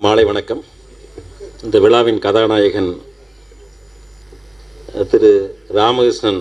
மாலை வணக்கம். இந்த விழாவின் கதாநாயகன் திரு ராமகிருஷ்ணன்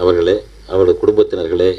அவர்களே அவரது குடும்பத்தினர்களே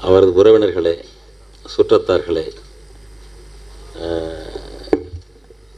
அவரது உறவினர்களே சுற்றத்தார்களே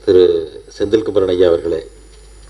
திரு செந்தில்குமரன் ஐயா அவர்களே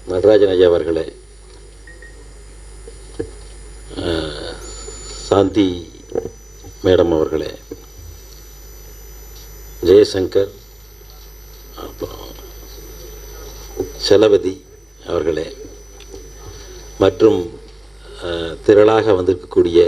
நடராஜன் ஐயா அவர்களே சாந்தி மேடம் அவர்களே ஜெயசங்கர் அப்புறம் செலவதி அவர்களே மற்றும் திரளாக வந்திருக்கக்கூடிய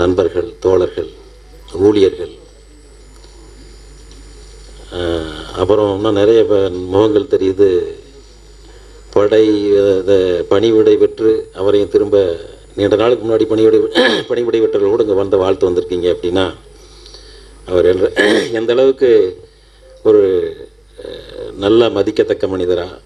நண்பர்கள் தோழர்கள் ஊழியர்கள் அப்புறம் இன்னும் நிறைய முகங்கள் தெரியுது. படை பணிவிடை பெற்று அவரையும் திரும்ப நீண்ட நாளுக்கு முன்னாடி பணிவிடை பணிவிடை பெற்றவர்களோடு இங்கே வந்த வாழ்த்து வந்திருக்கீங்க அப்படின்னா அவர் என்ற எந்த அளவுக்கு ஒரு நல்லா நல்ல மதிக்கத்தக்க மனிதராக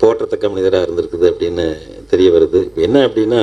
போற்றத்தக்க மனிதராக இருந்திருக்குது அப்படின்னு தெரிய வருது. என்ன அப்படின்னா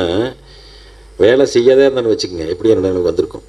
வேலை செய்யாதே இருந்தாலும் வச்சுக்கோங்க. எப்படி எனக்கு வந்திருக்கும்.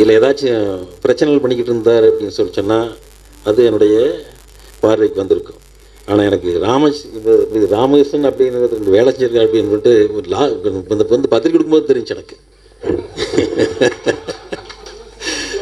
இல்லை ஏதாச்சும் பிரச்சனைகள் பண்ணிக்கிட்டு இருந்தார் அப்படின்னு சொல்லி சொன்னால் அது என்னுடைய பார்வைக்கு வந்திருக்கும். ஆனால் எனக்கு ராம இது ராமகிருஷ்ணன் அப்படிங்கிறது வேலை செஞ்சிருக்காரு அப்படின்னு சொல்லிட்டு ஒரு லா இந்த வந்து பத்திரிக்கை கொடுக்கும்போது தெரிஞ்சு எனக்கு.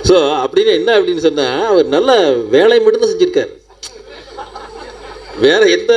ஸோ அப்படின்னு என்ன அப்படின்னு சொன்னால் அவர் நல்ல வேலை மட்டும்தான் செஞ்சுருக்கார். வேற எந்த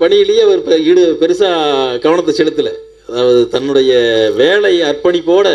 பணியிலையும் அவர் பெ- ஈடு பெருசாக கவனத்தை செலுத்தலை. அதாவது தன்னுடைய வேலை அர்ப்பணிப்போட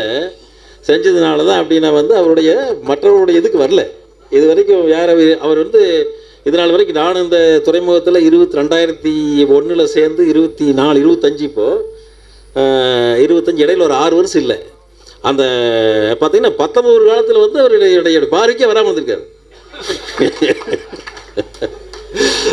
செஞ்சதுனால தான் அப்படின்னா வந்து அவருடைய மற்றவருடைய இதுக்கு வரல. இது வரைக்கும் யார் அவர் வந்து இதனால் வரைக்கும் நான் இந்த துறைமுகத்தில் இருபத்தி ரெண்டாயிரத்தி ஒன்றில் சேர்ந்து இருபத்தி நாலு இருபத்தஞ்சு இப்போது இருபத்தஞ்சி இடையில ஒரு ஆறு வருஷம் இல்லை. அந்த பார்த்தீங்கன்னா பத்தொம்பது காலத்தில் வந்து அவர் என்னுடைய பார்வைக்கே வராமல் வந்திருக்காரு.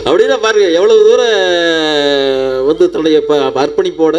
அப்படின்னா பாருங்க எவ்வளவு தூரம் வந்து தன்னுடைய ப அர்ப்பணிப்போட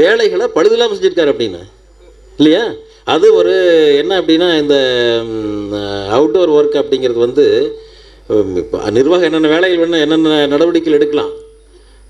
வேலைகளை பழுதில்லாமல் செஞ்சுருக்காரு அப்படின்னு. இல்லையா? அது ஒரு என்ன அப்படின்னா இந்த அவுட்டோர் ஒர்க் அப்படிங்கிறது வந்து நிர்வாகம் என்னென்ன வேலைகள் வேணும் என்னென்ன நடவடிக்கைகள் எடுக்கலாம்.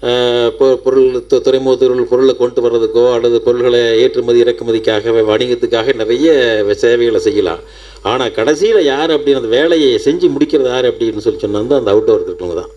பொருள் து- துறைமுகத்தில் பொருளை கொண்டு வர்றதுக்கோ அல்லது பொருள்களை ஏற்றுமதி இறக்குமதிக்காக வணிகத்துக்காக நிறைய சேவைகளை செய்யலாம். ஆனால் கடைசியில் யார் அப்படின்னு அந்த வேலையை செஞ்சு முடிக்கிறது யார் அப்படின்னு சொல்லி சொன்னா அந்த அவுட்டோர் இருக்கவங்க தான்.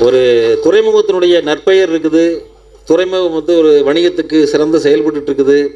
ஒரு துறைமுகத்தினுடைய நற்பெயர் இருக்குது. துறைமுகம் வந்து ஒரு வணிகத்துக்கு சிறந்து செயல்பட்டு இருக்குது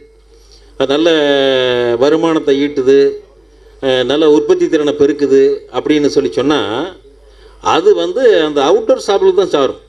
அது நல்ல வருமானத்தை ஈட்டுது. நல்ல உற்பத்தி திறனை பெருக்குது அப்படின்னு சொல்லி சொன்னால் அது வந்து அந்த அவுட்டோர் ஷாப்பில் தான் சாரும்.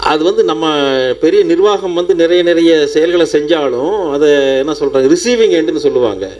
அது வந்து நம்ம பெரிய நிர்வாகம் வந்து நிறைய நிறைய செயல்களை செஞ்சாலும் அதை என்ன சொல்கிறாங்க ரிசீவிங் எண்டுன்னு சொல்லுவாங்க.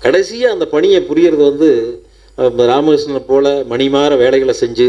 கடைசியாக அந்த பணியை புரியறது வந்து ராமகிருஷ்ணனை போல் மணிமாற வேலைகளை செஞ்சு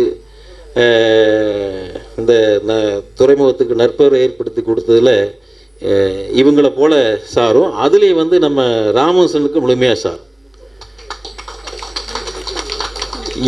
இந்த ந- துறைமுகத்துக்கு நற்பெயர் ஏற்படுத்தி கொடுத்ததில் இவங்களை போல் சாரும். அதுலேயும் வந்து நம்ம ராமகிருஷ்ணனுக்கு முழுமையாக சாரும்.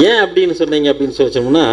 ஏன் அப்படின்னு சொன்னீங்க அப்படின்னு சொன்னோம்னா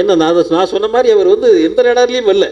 என்ன நான் நான் சொன்ன மாதிரி அவர் வந்து எந்த ரேடார்லேயும் வரல.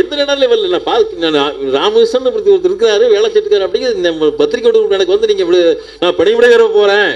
எந்த நேரம் வரல. நான் பார்த்து நான் ராமகிருஷ்ணன் பற்றி ஒருத்தர் இருக்கிறாரு வேலை செஞ்சுருக்காரு அப்படிங்கிறது நம்ம பத்திரிக்கை எனக்கு வந்து நீங்கள் இப்படி நான் பணிவிடைகிற போகிறேன்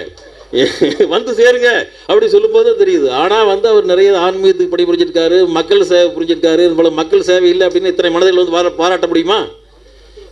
வந்து சேருங்க அப்படி சொல்லும்போது போது தெரியுது. ஆனால் வந்து அவர் நிறைய ஆன்மீகத்துக்கு பணி புரிஞ்சிருக்காரு மக்கள் சேவை புரிஞ்சிருக்காரு. இது போல் மக்கள் சேவை இல்லை அப்படின்னு இத்தனை மனதில் வந்து பாராட்ட முடியுமா?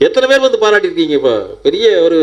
எத்தனை பேர் வந்து பாராட்டியிருக்கீங்க இப்போ? பெரிய ஒரு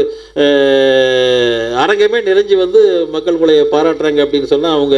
அரங்கமே நிறைஞ்சு வந்து மக்கள் உங்களை பாராட்டுறாங்க அப்படின்னு சொன்னால் அவங்க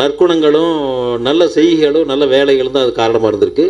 நற்குணங்களும் நல்ல செய்கைகளும் நல்ல வேலைகளும் தான் அது காரணமாக இருந்திருக்கு.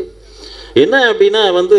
என்ன அப்படின்னா வந்து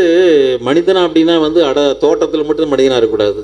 மனிதனாக அப்படின்னா வந்து அட தோட்டத்தில் மட்டும் மனிதனாக இருக்கக்கூடாது.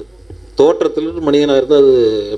தோற்றத்தில் மனிதனாக இருந்தால் அது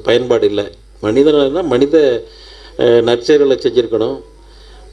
பயன்பாடு இல்லை. மனிதனாக இருந்தால் மனித நற்செயல்களை செஞ்சுருக்கணும்.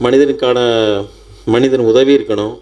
மனிதனுக்கான மனிதன் உதவி இருக்கணும்.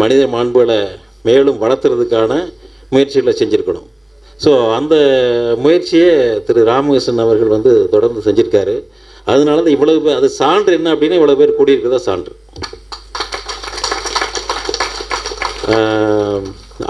மனித மாண்புகளை மேலும் வளர்த்துறதுக்கான முயற்சிகளை செஞ்சுருக்கணும். ஸோ அந்த முயற்சியை திரு ராமகிருஷ்ணன் அவர்கள் வந்து தொடர்ந்து செஞ்சுருக்காரு. அதனால தான் இவ்வளவு பேர் அது சான்று என்ன அப்படின்னா இவ்வளோ பேர் கூடியிருக்கிறதா சான்று.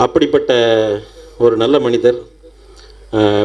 அப்படிப்பட்ட ஒரு நல்ல மனிதர்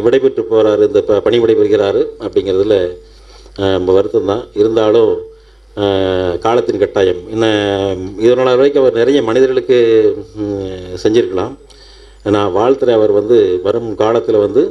விடைபெற்று போகிறாரு இந்த ப பணி விடைபெறுகிறாரு அப்படிங்கிறதுல நம்ம வருத்தம் தான். இருந்தாலும் காலத்தின் கட்டாயம். என்ன இதனால் வரைக்கும் அவர் நிறைய மனிதர்களுக்கு செஞ்சிருக்கலாம். நான் வாழ்த்துறேன் அவர் வந்து வரும் காலத்தில் வந்து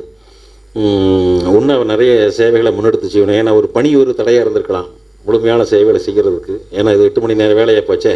இன்னும் அவர் நிறைய சேவைகளை முன்னெடுத்து செய்யணும் ஏன்னா ஒரு பணி ஒரு தடையாக இருந்திருக்கலாம். முழுமையான சேவைகளை செய்கிறதுக்கு ஏன்னா இது எட்டு மணி நேரம் வேலையை போச்சே.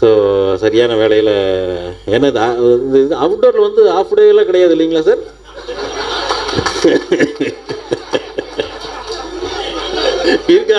ஸோ சரியான வேலையில் ஏன்னா இது இது அவுட்டோரில் வந்து ஆஃப் டேலாம் கிடையாது இல்லைங்களா சார் இருக்கா?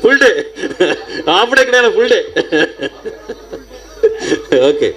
ஃபுல் டே ஆஃப் டே கிடையாது ஃபுல் டே ஓகே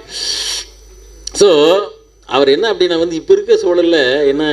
ஸோ அவர் என்ன அப்படின்னா வந்து இப்போ இருக்க சூழலில் என்ன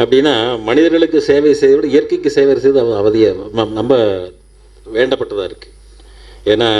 அப்படின்னா மனிதர்களுக்கு சேவை செய்வதை விட இயற்கைக்கு சேவை செய்வது அவதியை அவதிய நம்ம வேண்டப்பட்டதாக இருக்குது ஏன்னா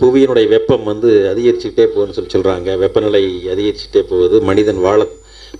புவியினுடைய வெப்பம் வந்து அதிகரிச்சுக்கிட்டே போகுதுன்னு சொல்லி சொல்கிறாங்க வெப்பநிலை அதிகரிச்சுட்டே போகுது. மனிதன் வாழ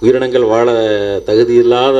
உயிரினங்கள் வாழ தகுதியில்லாத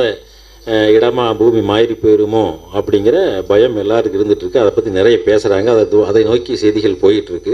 இடமாக பூமி மாறி போயிருமோ அப்படிங்கிற பயம் எல்லாருக்கும் இருந்துகிட்ருக்கு அதை பற்றி நிறைய பேசுகிறாங்க அதை அதை நோக்கி செய்திகள் போயிட்டுருக்கு.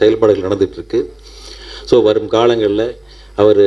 செயல்பாடுகள் நடந்துகிட்ருக்கு ஸோ வரும் காலங்களில் அவர்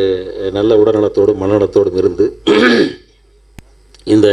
நல்ல உடல்நலத்தோடும் மனநலத்தோடும் இருந்து இந்த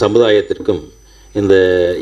சமுதாயத்திற்கும் இந்த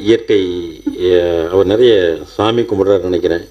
இயற்கை அவர் நிறைய சாமி கும்பிட்றாரு நினைக்கிறேன்.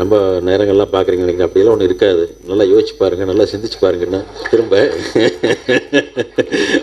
ரொம்ப நேரங்கள்லாம் பார்க்குறீங்க நினைக்கிறேன். அப்படியெல்லாம் ஒன்றும் இருக்காது. நல்லா யோசிச்சு பாருங்கள் நல்லா சிந்திச்சு பாருங்கன்னு திரும்ப.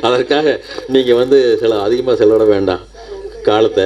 அதற்காக நீங்கள் வந்து சில அதிகமாக செலவிட வேண்டாம். காலத்தை.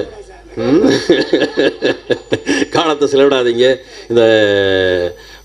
காலத்தை செலவிடாதீங்க. இந்த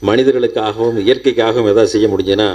மனிதர்களுக்காகவும் இயற்கைக்காகவும் எதாவது செய்ய முடிஞ்சுன்னா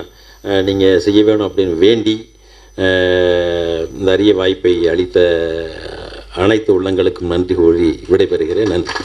நீங்கள் செய்ய வேணும் அப்படின்னு வேண்டி இந்த அரிய வாய்ப்பை அளித்த அனைத்து உள்ளங்களுக்கும் நன்றி கூறி விடைபெறுகிறேன். நன்றி.